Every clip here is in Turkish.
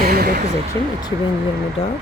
29 Ekim 2024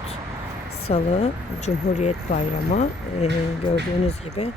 Salı Cumhuriyet Bayramı Ee, gördüğünüz gibi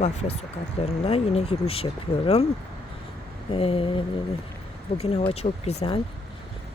Bafra sokaklarında yine yürüyüş yapıyorum. Ee, bugün hava çok güzel.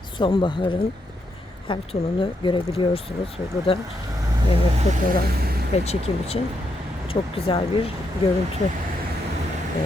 Sonbaharın her tonunu görebiliyorsunuz bu da e, fotoğraf ve çekim için çok güzel bir görüntü e,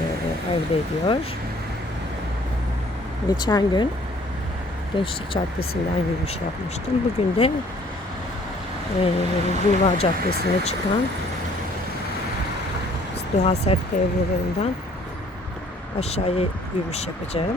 elde ediyor. Geçen gün Gençlik Caddesi'nden yürüyüş yapmıştım. Bugün de e, Bulvar Caddesi'ne çıkan Duha Sert Devrilerinden aşağıya yürüyüş yapacağım.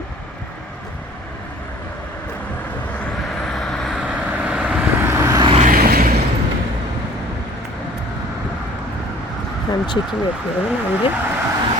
Hem çekim yapıyorum hem de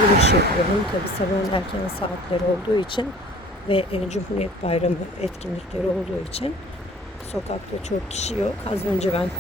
yürüyüş yapıyorum. Tabi sabahın erken saatleri olduğu için ve e, Cumhuriyet Bayramı etkinlikleri olduğu için sokakta çok kişi yok. Az önce ben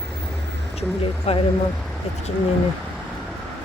Cumhuriyet Bayramı etkinliğini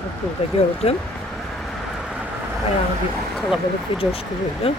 okulda gördüm. Bayağı bir kalabalık ve coşkuluydu.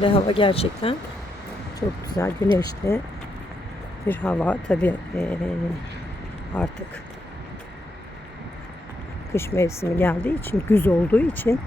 De hava gerçekten çok güzel, güneşli bir hava. Tabii eee, artık kış mevsimi geldiği için, güz olduğu için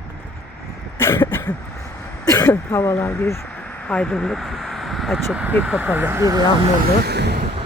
havalar bir aydınlık, açık, bir kapalı, bir yağmurlu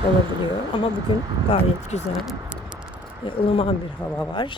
olabiliyor. Ama bugün gayet güzel, ve ılıman bir hava var.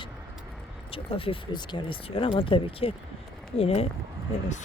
Çok hafif rüzgar esiyor ama tabii ki yine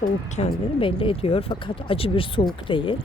soğuk kendini belli ediyor. Fakat acı bir soğuk değil.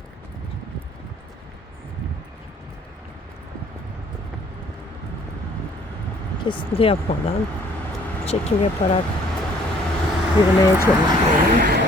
Kesinti yapmadan çekim yaparak yürümeye çalışıyorum.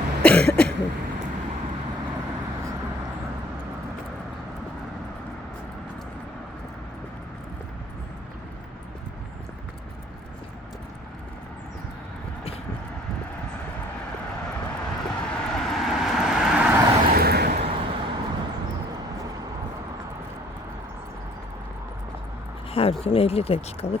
Her gün 50 dakikalık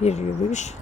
bir yürüyüş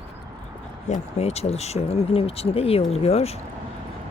yapmaya çalışıyorum. Benim için de iyi oluyor.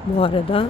Bu arada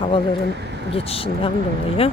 havaların geçişinden dolayı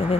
eee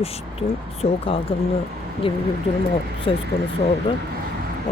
üşüttüm. Soğuk algınlığı gibi bir durum söz konusu oldu.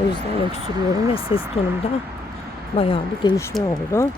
O yüzden öksürüyorum ve ses tonumda bayağı bir değişme oldu.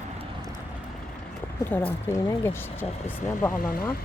Bu tarafta yine Gençlik Caddesi'ne bağlanan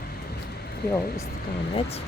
yol istikamet.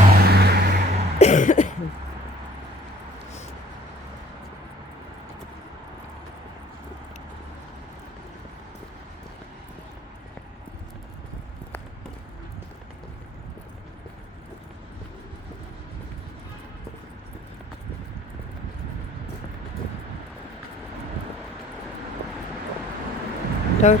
Dört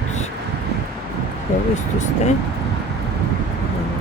yıl üst üste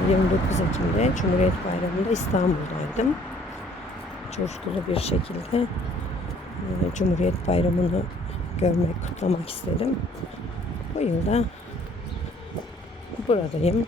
e, 29 Ekim'de Cumhuriyet Bayramı'nda İstanbul'daydım. Coşkulu bir şekilde e, Cumhuriyet Bayramı'nı görmek, kutlamak istedim. Bu yılda buradayım.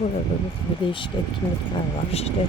Burada bir değişik etkinlikler var. İşte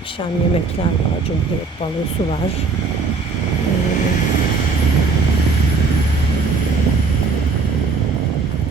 akşam yemekler var, Cumhuriyet balosu var.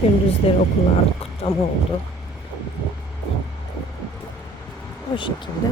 Gündüzleri okullarda kutlama oldu. O şekilde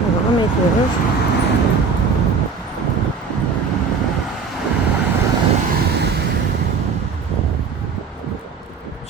devam ediyoruz.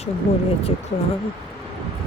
Cumhuriyeti kuran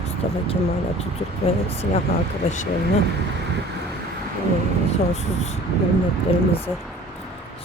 Mustafa Kemal Atatürk ve silah arkadaşlarına eee, sonsuz hürmetlerimizi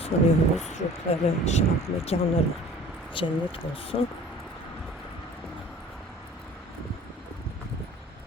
sunuyoruz. Ruhları, şarap mekanları cennet olsun.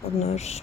Onlar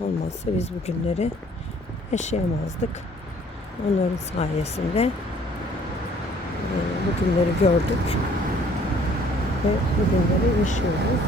olmazsa biz bu günleri yaşayamazdık. Onların sayesinde e, bu günleri gördük ve bu günleri yaşıyoruz.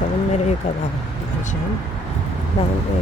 Bakalım nereye kadar gideceğim. Ben e,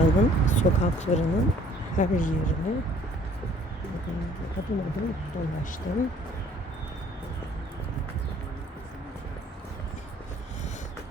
bu Bafra'nın sokaklarının her yerini adım adım dolaştım.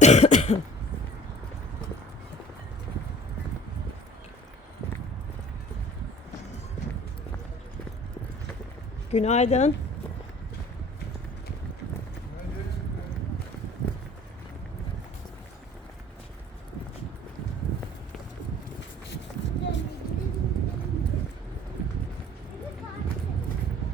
Günaydın.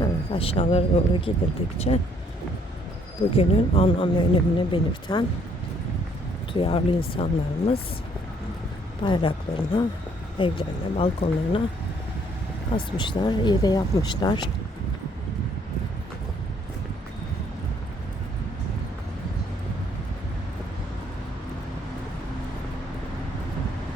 Evet, aşağılara doğru gidildikçe bugünün anlam ve önemini belirten duyarlı insanlarımız bayraklarına, evlerine, balkonlarına asmışlar. İyi de yapmışlar. Yine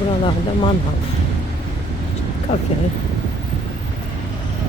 buralarda manhal, kafe,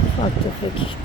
ufak tefek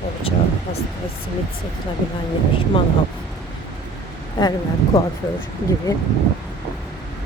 poğaça, pasta, simit satılabilen yer, manav, berber, kuaför gibi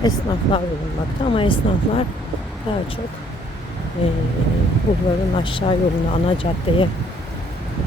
esnaflar bulunmakta ama esnaflar daha çok e, bulvarın aşağı yoluna, ana caddeye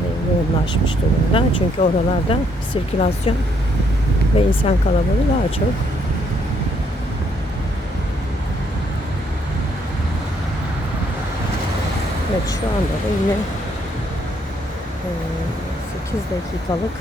e, yoğunlaşmış durumda. Çünkü oralarda sirkülasyon ve insan kalabalığı daha çok. Evet şu anda da yine e, 8 dakikalık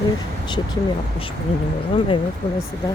bir çekim yapmış bulunuyorum. Evet burası da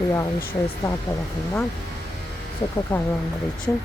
duyarlı şahıslar tarafından sokak hayvanları için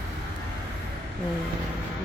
e,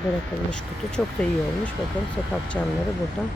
bırakılmış kutu. Çok da iyi olmuş. Bakın sokak camları burada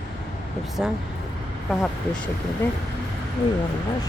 güzel rahat bir şekilde uyuyorlar.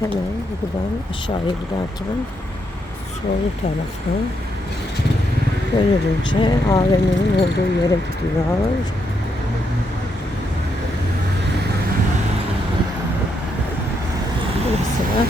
Hemen buradan aşağıya giderken sol tarafa dönülünce AVM'nin olduğu yere gidiyor. Burası da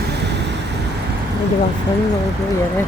Medivafanın olduğu yere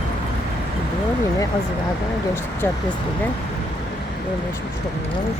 gidiyor. Yine az ileriden Gençlik Caddesi ile oluyor.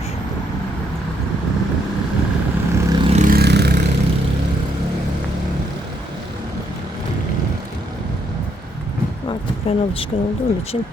Artık ben alışkın olduğum için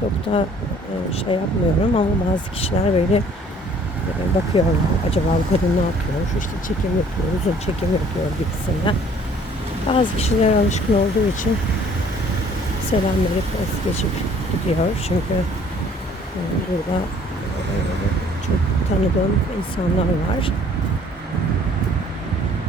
çok da e, şey yapmıyorum ama bazı kişiler böyle e, bakıyorlar. Acaba bu kadın ne yapıyor? İşte çekim yapıyor, uzun çekim yapıyor gibisinden. Bazı kişiler alışkın olduğu için selam verip es geçip gidiyor. Çünkü e, burada çok tanıdığım insanlar var.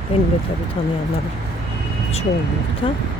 Beni de tabii tanıyanlar çoğunlukta.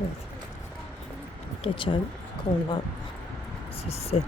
Evet. Geçen korna sesi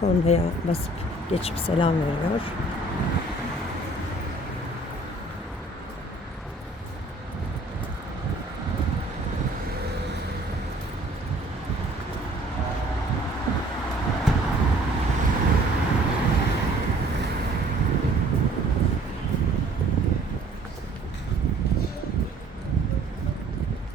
kornaya basıp geçip selam veriyor.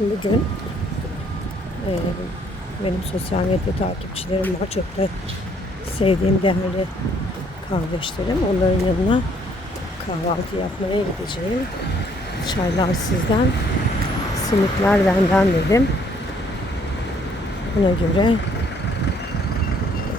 Dün e, benim sosyal medya takipçilerim var. Çok da sevdiğim değerli kardeşlerim. Onların yanına kahvaltı yapmaya gideceğim. Çaylar sizden, simitler benden dedim. Buna göre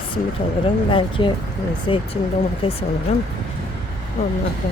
simit alırım. Belki e, zeytin, domates alırım. Onlar da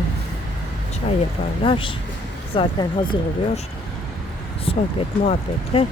çay yaparlar. Zaten hazır oluyor sohbet muhabbetle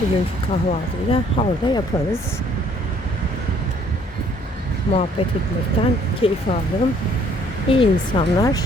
bugünkü kahvaltıyla orada yaparız. Muhabbet etmekten keyif alırım. İyi insanlar.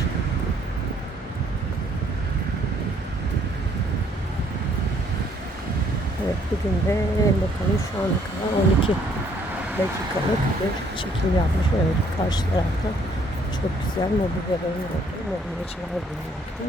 Evet bugün de bakalım şu ana kadar 12 dakikalık bir çekim yapmış. Evet karşı tarafta çok güzel mobilyaların olduğu mobilyacılar bulunmakta.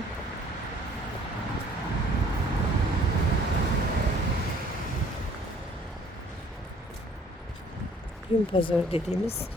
Gün pazarı dediğimiz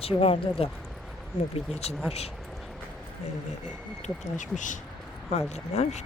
civarda da mobilyacılar e, toplaşmış haldeler.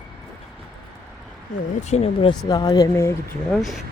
Evet yine burası da AVM'ye gidiyor.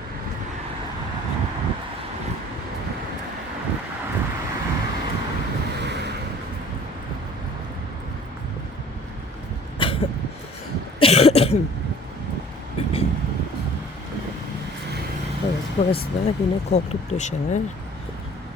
Evet, burası da yine koltuk döşeme.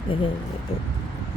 Ee,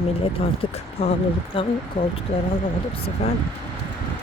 millet artık pahalılıktan koltukları alamadı. Bu sefer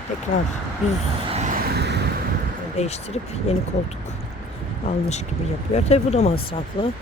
tekrar yüz değiştirip yeni koltuk almış gibi yapıyor. Tabi bu da masraflı.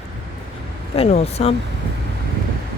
Ben olsam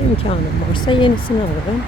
imkanım varsa yenisini alırım.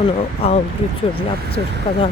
Onu al, götür, yaptır kadar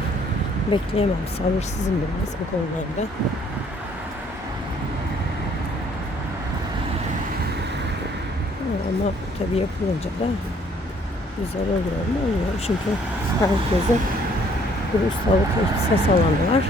bekleyemem. Sabırsızım biraz bu konularda. Ama tabii yapılınca da güzel oluyor mu? Oluyor. Çünkü herkese bir ustalık ses alanı var.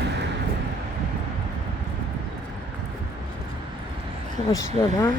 Karşıda da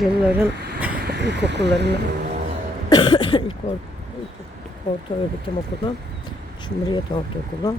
yılların ilkokullarında ilk or, orta öğretim okulu Cumhuriyet Ortaokulu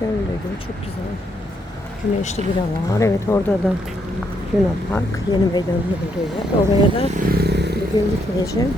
Göl gibi çok güzel. Güneşli bir hava var. Evet orada da Luna Park, yeni meydanın olduğu yer. Oraya da bugün gitmeyeceğim.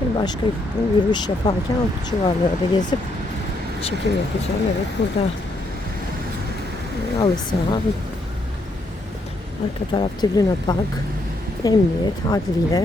Bir başka gün yürüyüş yaparken o civarlarda gezip çekim yapacağım. Evet burada halı saha. Arka tarafta Luna Park, Emniyet, Adliye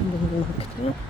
bulunmakta.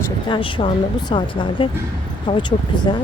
Gerçekten şu anda bu saatlerde hava çok güzel.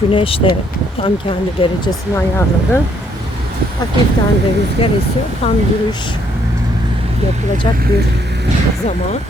Güneş de tam kendi derecesini ayarladı. Hafiften de rüzgar esiyor. Tam yürüyüş yapılacak bir zaman.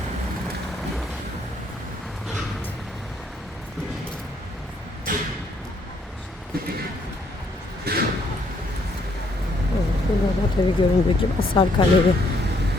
Burada da tabii göründüğü gibi Asar Kale'yi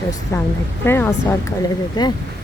göstermekte. Asar Kale'de de e,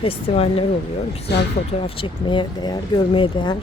festivaller oluyor. Güzel fotoğraf çekmeye değer, görmeye değer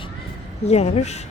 yer.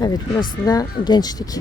Evet burası da gençlik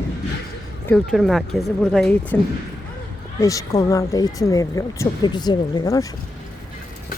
kültür merkezi. Burada eğitim değişik konularda eğitim veriliyor. Çok da güzel oluyor.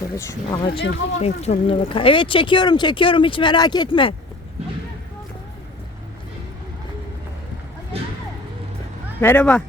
Evet şu ağacın renk tonuna bakar. Evet çekiyorum çekiyorum hiç merak etme. Merhaba.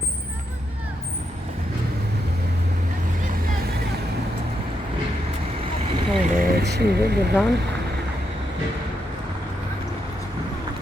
Evet şimdi buradan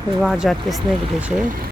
Hırvar Caddesi'ne gideceğim.